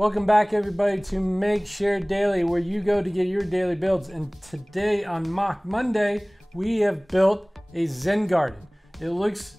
Welcome back everybody to Make Share Daily where you go to get your daily builds and today on Moc Monday we have built a Zen garden. It looks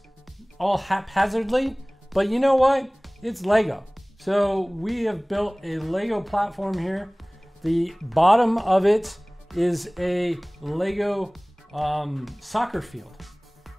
all haphazardly but you know what? It's Lego. So we have built a Lego platform here. The bottom of it is a Lego um, soccer field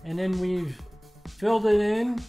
and then we've filled it in,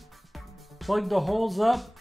plugged the holes up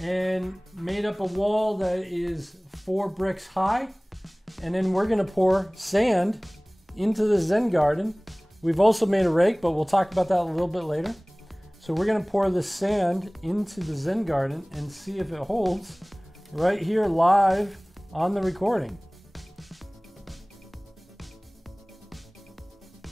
and made up a wall that is four bricks high. And then we're gonna pour sand into the Zen garden. We've also made a rake, but we'll talk about that a little bit later. So we're gonna pour the sand into the Zen garden and see if it holds right here live on the recording.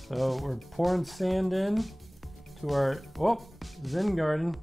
So we're pouring sand in to our oh, Zen garden.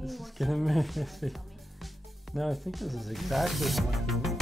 This is gonna messy. No, I think this is exactly how I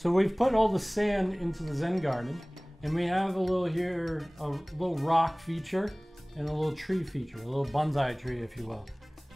So we've put all the sand into the Zen garden and we have a little here, a little rock feature and a little tree feature, a little bonsai tree, if you will.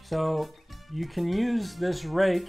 So you can use this rake.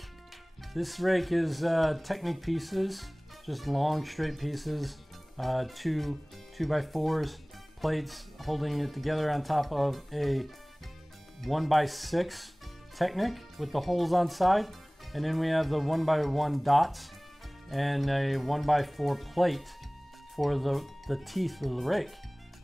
This rake is uh, Technic pieces, just long straight pieces, uh, two two by fours plates holding it together on top of a one by six Technic with the holes on side. And then we have the one by one dots and a one by four plate for the, the teeth of the rake.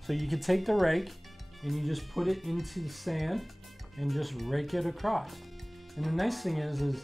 So you can take the rake and you just put it into the sand and just rake it across. And the nice thing is, is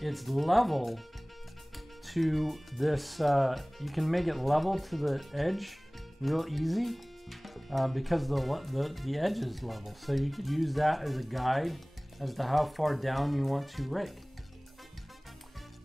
it's level to this, uh, you can make it level to the edge real easy uh, because the, the, the edge is level. So you could use that as a guide as to how far down you want to rake.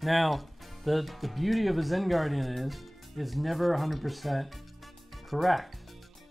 Now, the, the beauty of a Zen Garden is, it's never 100% correct.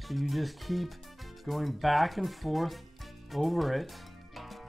So you just keep going back and forth over it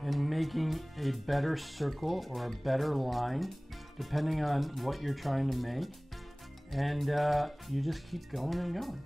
and making a better circle or a better line, depending on what you're trying to make. And uh, you just keep going and going.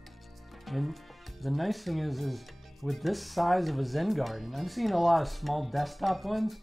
And the nice thing is, is with this size of a Zen Garden, I'm seeing a lot of small desktop ones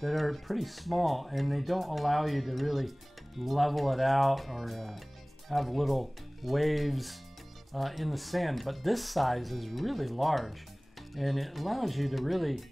that are pretty small and they don't allow you to really level it out or uh, have little waves uh, in the sand. But this size is really large and it allows you to really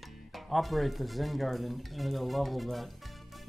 operate the Zen Garden at a level that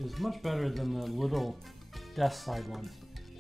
is much better than the little desk side ones.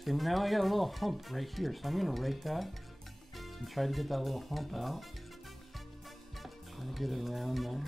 See, now I got a little hump right here, so I'm gonna rake that and try to get that little hump out. Try to get it around there.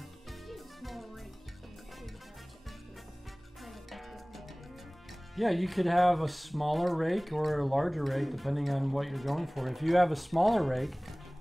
Yeah, you could have a smaller rake or a larger rake depending on what you're going for. If you have a smaller rake,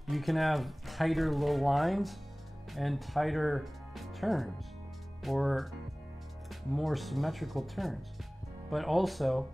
you can have tighter little lines and tighter turns or more symmetrical turns. But also,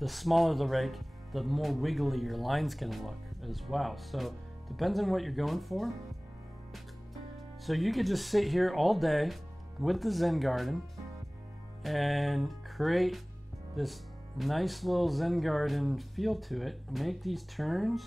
the smaller the rake, the more wiggly your line's gonna look as well. So depends on what you're going for. So you could just sit here all day with the Zen Garden and create this nice little Zen garden feel to it. Make these turns,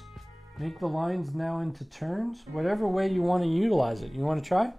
make the lines now into turns, whatever way you want to utilize it. You want to try?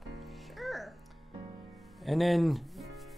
Sure. And then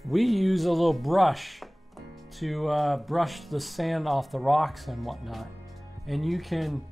we use a little brush to uh, brush the sand off the rocks and whatnot. And you can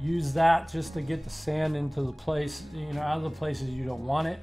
use that just to get the sand into the place, you know, out of the places you don't want it.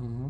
Mm-hmm.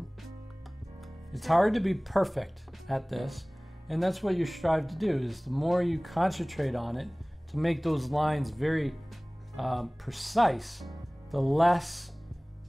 It's hard to be perfect at this, and that's what you strive to do. Is the more you concentrate on it to make those lines very um, precise, the less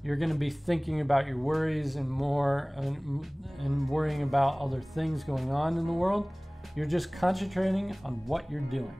you're going to be thinking about your worries and more and, and worrying about other things going on in the world. You're just concentrating on what you're doing.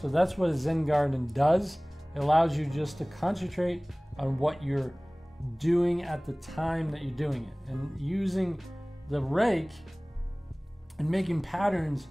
So that's what a Zen garden does. It allows you just to concentrate on what you're doing at the time that you're doing it. And using the rake and making patterns,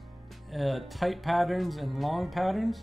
uh, tight patterns and long patterns,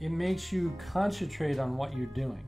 it makes you concentrate on what you're doing.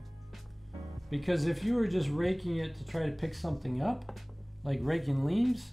Because if you were just raking it to try to pick something up, like raking leaves,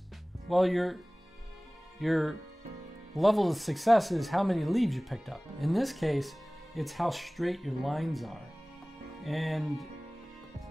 well, your your level of success is how many leaves you picked up. In this case, it's how straight your lines are. And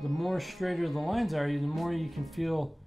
the more straighter the lines are, the more you can feel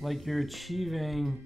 like you're achieving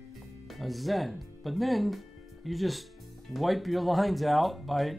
a Zen. But then you just wipe your lines out by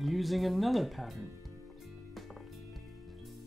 using another pattern.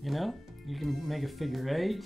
You know, you can make a figure eight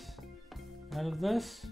out of this.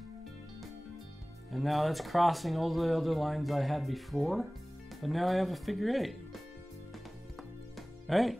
And now that's crossing all the other lines I had before. But now I have a figure eight. Right?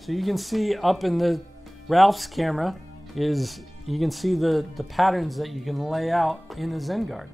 So you can see up in the Ralph's camera is you can see the, the patterns that you can lay out in the Zen garden.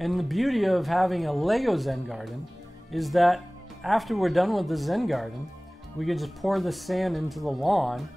And the beauty of having a Lego Zen garden is that after we're done with the Zen garden, we can just pour the sand into the lawn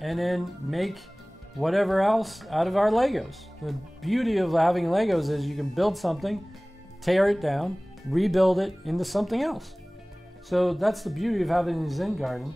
and then make whatever else out of our Legos. The beauty of having Legos is you can build something, tear it down, rebuild it into something else. So that's the beauty of having a Zen garden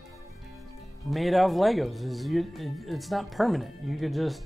made out of Legos is you it, it's not permanent. You could just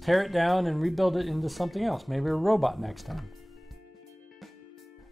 tear it down and rebuild it into something else, maybe a robot next time.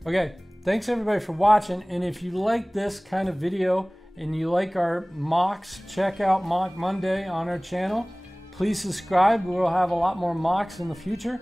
Okay, thanks everybody for watching and if you like this kind of video and you like our Mocs, check out Moc Monday on our channel. Please subscribe. We'll have a lot more Mocs in the future.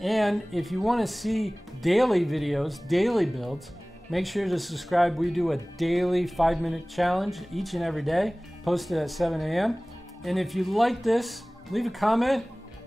And if you want to see daily videos, daily builds, make sure to subscribe. We do a daily five minute challenge each and every day, posted at 7 a.m. And if you like this, leave a comment.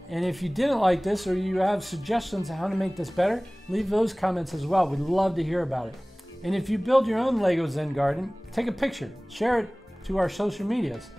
And if you didn't like this or you have suggestions on how to make this better, leave those comments as well. We'd love to hear about it. And if you build your own Lego Zen garden, take a picture, share it to our social medias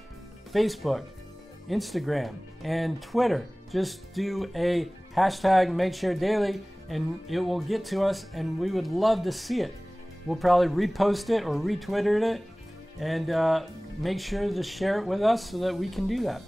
Facebook, Instagram, and Twitter. Just do a hashtag make share daily and it will get to us and we would love to see it. We'll probably repost it or retwitter it and uh, make sure to share it with us so that we can do that.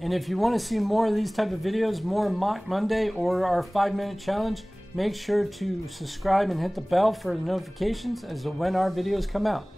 And if you want to see more of these type of videos, more Moc Monday or our five minute challenge, make sure to subscribe and hit the bell for the notifications as to when our videos come out.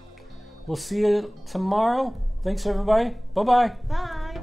We'll see you tomorrow. Thanks everybody. Bye-bye. Bye.